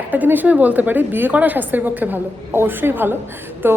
একটা জিনিস আমি বলতে পারি, বিয়ে করা স্বাস্থ্যের পক্ষে ভালো, অবশ্যই ভালো। তো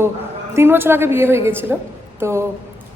তিন বছর আগে বিয়ে হয়ে গেছিল, তো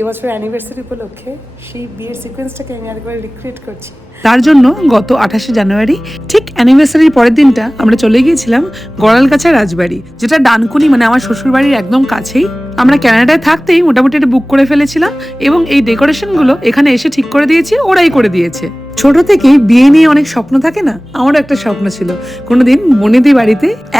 এবছর অ্যানিভার্সারি উপলক্ষে সেই বিয়ের সিকোয়েন্সটাকে আমি আরেকবার রিক্রিয়েট করছি। তার জন্য গত আঠাশে জানুয়ারি, ঠিক অ্যানিভার্সারির পরের দিনটা আমরা চলে গিয়েছিলাম গড়ালগাছা রাজবাড়ি, যেটা ডানকুনি মানে আমার শ্বশুরবাড়ির একদম কাছেই। আমরা ক্যানাডায় থাকতেই মোটামুটি এটা বুক করে ফেলেছিলাম এবং এই ডেকোরেশনগুলো এখানে এসে ঠিক করে দিয়েছি, ওরাই করে দিয়েছে। ছোট থেকেই বিয়ে নিয়ে অনেক স্বপ্ন থাকে না? আমারও একটা স্বপ্ন ছিল। কোনোদিন মনিদি বাড়িতে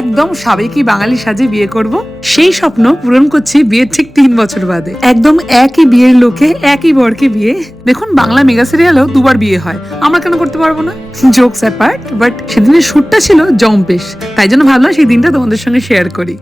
একদম সাবেকি বাঙালি সাজে বিয়ে করব। সেই স্বপ্ন পূরণ করছি বিয়ের ঠিক তিন বছর বাদে। একদম একই বিয়ের লোকে, একই বরকে বিয়ে। দেখুন, বাংলা মেগা সিরিয়ালেও দুবার বিয়ে হয়। আমরা কেন করতে পারব না? জোকস অ্যাপার্ট বাট সেদিনের শ্যুটটা ছিল জম্পেশ। তাই জন্য ভাবলাম সেই দিনটা তোমাদের সঙ্গে শেয়ার করি।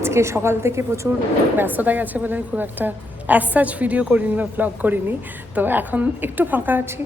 আজকে সকাল থেকে প্রচুর ব্যস্ততা গেছে বলে খুব একটা অ্যাজ সাচ ভিডিও করিনি বা ব্লগ করিনি। তো এখন একটু ফাঁকা আছি।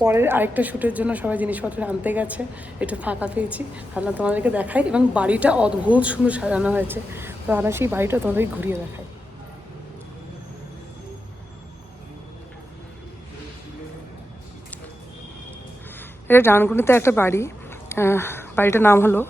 পরের আরেকটা শ্যুটের জন্য সবাই জিনিসপত্র আনতে গেছে। একটু ফাঁকা পেয়েছি। ভাবলাম তোমাদেরকে দেখাই এবং বাড়িটা অদ্ভুত সুন্দর সাজানো হয়েছে। তো আমরা সেই বাড়িটা তোমাদেরকে ঘুরিয়ে দেখাই। এটা ডানকুনিতে একটা বাড়ি। বাড়িটার নাম হলো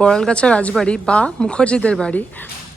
গড়ালগাছা রাজবাড়ি বা মুখার্জিদের বাড়ি।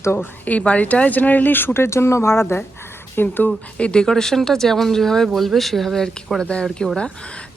তো এই বাড়িটায় জেনারেলি শ্যুটের জন্য ভাড়া দেয়। কিন্তু এই ডেকোরেশনটা যেমন যেভাবে বলবে, সেভাবে আর কি করে দেয় আর কি ওরা।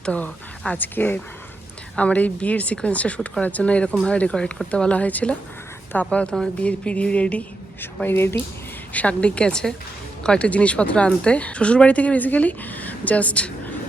তো আজকে আমার এই বিয়ের সিকোয়েন্সটা শ্যুট করার জন্য এরকমভাবে ডেকোরেট করতে বলা হয়েছিল। তো আপাতত আমার বিয়ের পিড়ি রেডি সবাই রেডি শাকডিক গেছে, কয়েকটা জিনিসপত্র আনতে। শ্বশুরবাড়ি থেকে বেসিক্যালি জাস্ট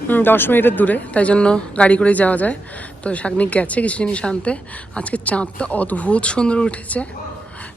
দশ মিনিটের দূরে, তাই জন্য গাড়ি করে যাওয়া যায়। তো শাকনিক গেছে কিছু জিনিস আনতে। আজকে চাঁদটা অদ্ভুত সুন্দর উঠেছে।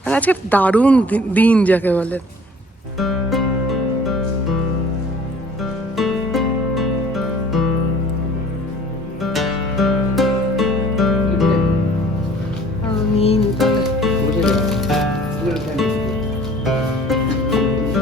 মানে আজকে দারুণ দিন যাকে বলে।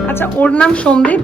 আচ্ছা ওর নাম সন্দীপ?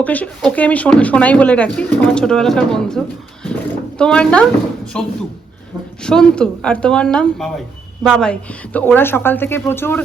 ওকে ওকে আমি সোনাই বলে রাখি আমার ছোটবেলাকার বন্ধু। তোমার নাম? সন্তু। সন্তু। আর তোমার নাম? বাবাই। বাবাই। তো ওরা সকাল থেকে প্রচুর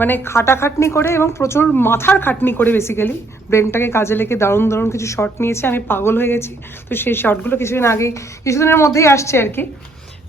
মানে খাটাখাটনি করে এবং প্রচুর মাথার খাটনি করে বেসিক্যালি ব্রেনটাকে কাজে লেগে দারুণ দারুণ কিছু শট নিয়েছে আমি পাগল হয়ে গেছি। তো সেই শটগুলো কিছুদিন আগেই কিছুদিনের মধ্যেই আসছে আর কি।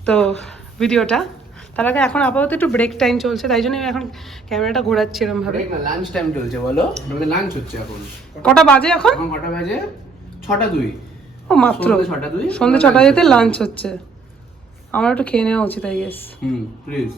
তো ভিডিওটা তার আগে এখন আপাতত একটু ব্রেক টাইম চলছে তাই জন্য আমি এখন ক্যামেরাটা ঘোরাচ্ছি ব্রেক না লাঞ্চ টাইম চলছে বলো। আমাদের লাঞ্চ হচ্ছে এখন। কটা বাজে এখন? এখন কটা বাজে? ছটা দুই। ও মাত্র। ছটা দুই সন্ধ্যে ছটা যেতে লাঞ্চ হচ্ছে। আমার একটু খেয়ে নেওয়া উচিত আই গেস হুম প্লিজ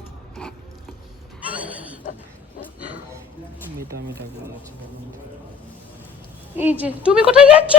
এই যে তুমি কোথায় যাচ্ছ?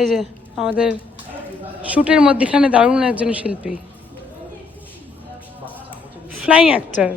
এই যে আমাদের শুটের মধ্যেখানে দারুণ একজন শিল্পী। ফ্লাইং অ্যাক্টর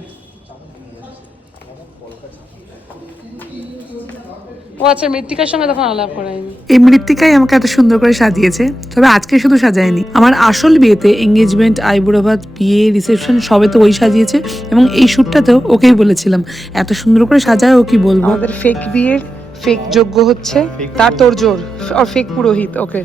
ও আচ্ছা মৃত্তিকার সঙ্গে তখন আলাপ করায়নি। এই মৃত্তিকাই আমাকে এত সুন্দর করে সাজিয়েছে তবে আজকে শুধু সাজায়নি। আমার আসল বিয়েতে এঙ্গেজমেন্ট আইবুড়োভাত বিয়ে রিসেপশন সবে তো ওই সাজিয়েছে এবং এই শ্যুটটাতেও ওকেই বলেছিলাম এত সুন্দর করে সাজায় ও কি বলব? আমাদের ফেক বিয়ের ফেক যোগ্য হচ্ছে তার তোর জোর আর ফেক পুরোহিত ওকে।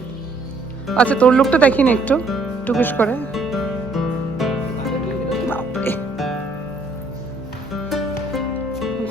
আচ্ছা তোর লোকটা দেখি না একটু টুকুস করে।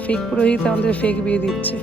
ফেক পুরোহিত আমাদের ফেক বিয়ে দিচ্ছে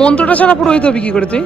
মন্ত্রটা ছাড়া পুরোহিত হবি কি করে তুই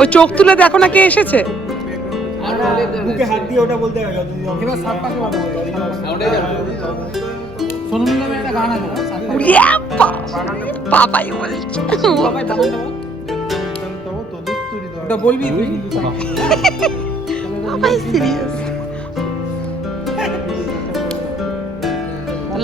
ওই চোখ তুলে দেখো না কে এসেছে আর অনেক হাত দিয়ে ওটা বলতে হবে যতদিন এবার সাত পাশে ওটাই সোনু নিগমের একটা গান আছে উড়িয়া বাবাই বলছে ওটা বলবি তুই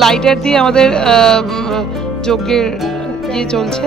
লাইটার দিয়ে আমাদের যজ্ঞের ইয়ে চলছে।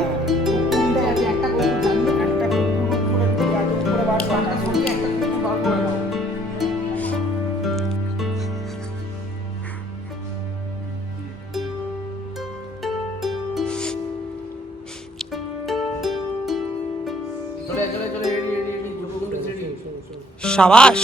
সাবাস,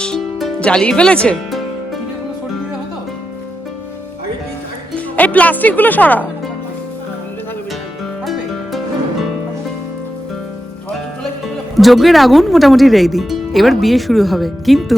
জ্বালিয়ে ফেলেছে। এই প্লাস্টিকগুলো সরা। যজ্ঞের আগুন মোটামুটি রেডি এবার বিয়ে শুরু হবে। কিন্তু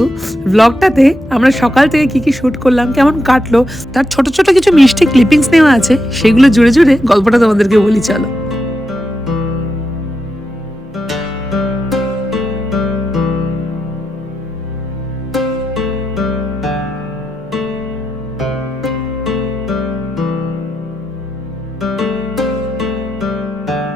ব্লগটাতে আমরা সকাল থেকে কি কি শুট করলাম, কেমন কাটলো, তার ছোট ছোট কিছু মিষ্টি ক্লিপিংস নেওয়া আছে, সেগুলো জুড়ে জুড়ে গল্পটা তোমাদেরকে বলি, চলো।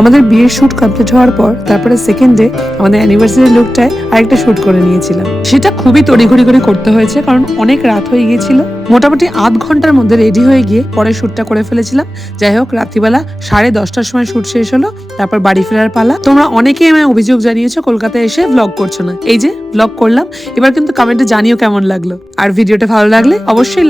আমাদের বিয়ের শুট কমপ্লিট হওয়ার পর, তারপরে সেকেন্ড আমাদের অ্যানিভার্সারি লুকটায় আরেকটা শুট করে নিয়েছিলাম। সেটা খুবই তড়িঘড়ি করে করতে হয়েছে, কারণ অনেক রাত হয়ে গিয়েছিল। মোটামুটি আধ ঘণ্টার মধ্যে রেডি হয়ে গিয়ে পরে শুটটা করে ফেলেছিলাম। যাই হোক, রাত্রিবেলা সাড়ে দশটার সময় শুট শেষ হলো, তারপর বাড়ি ফেরার পালা। তোমরা অনেকেই আমায় অভিযোগ জানিয়েছো, কলকাতায় এসে ব্লগ করছ না। এই যে ব্লগ করলাম। এবার কিন্তু কমেন্টে জানিও কেমন লাগল। আর ভিডিওটা ভালো লাগলে অবশ্যই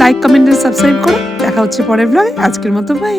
লাইক কমেন্ট সাবস্ক্রাইব করো। দেখা হচ্ছে পরের ব্লগে আজকের মতো বাই